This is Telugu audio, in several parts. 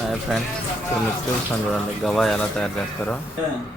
హాయ్ ఫ్రెండ్స్ ఇప్పుడు మీకు చూస్తాను చూడండి గవా ఎలా తయారు చేస్తారో.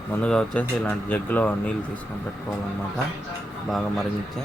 ముందుగా వచ్చేసి ఇలాంటి జగ్గులో నీళ్ళు తీసుకొని పెట్టుకోవాలన్నమాట. బాగా మరిగించి.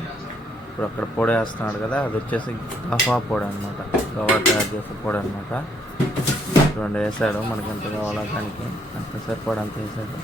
ఇప్పుడు అక్కడ పొడి వేస్తున్నాడు కదా అది వచ్చేసి గవా పొడి అనమాట గవా తయారు చేసే పొడి అనమాట చూడండి వేసాడు. మనకి ఎంత కావాలో దానికి అంత సరిపడా అంత వేసాడు.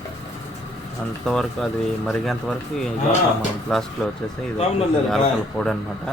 అంతవరకు అది మరిగేంత వరకు లోపల మనం ప్లాస్టిక్లో వచ్చేసి ఇది యాలకల పొడి అనమాట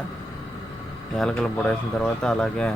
యాలకల పొడి వేసిన తర్వాత అలాగే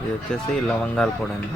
ఇది వచ్చేసి లవంగాల పొడి అండి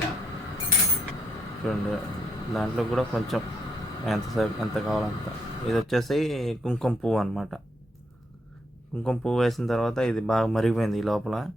చూడండి. దాంట్లో కూడా కొంచెం ఎంత ఎంత కావాలంత ఇది వచ్చేసి కుంకుమ పువ్వు అనమాట కుంకుమ పువ్వు వేసిన తర్వాత ఇది బాగా మరిగిపోయింది ఈ లోపల.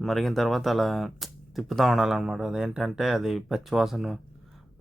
మరిగిన తర్వాత అలా తిప్పుతూ ఉండాలన్నమాట. అదేంటంటే అది పచ్చివాసన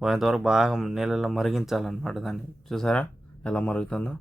పోయేంతవరకు బాగా నీళ్ళలో మరిగించాలన్నమాట దాన్ని. చూసారా? ఎలా మరుగుతుందో.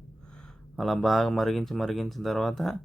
అలా బాగా మరిగించి మరిగించిన తర్వాత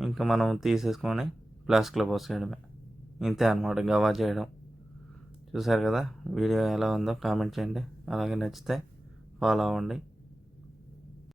ఇంకా మనం తీసేసుకొని ప్లాస్క్లో పోసేయడమే. ఇంతే అనమాట గవా చేయడం. చూసారు కదా వీడియో ఎలా ఉందో కామెంట్ చేయండి. అలాగే నచ్చితే ఫాలో అవ్వండి.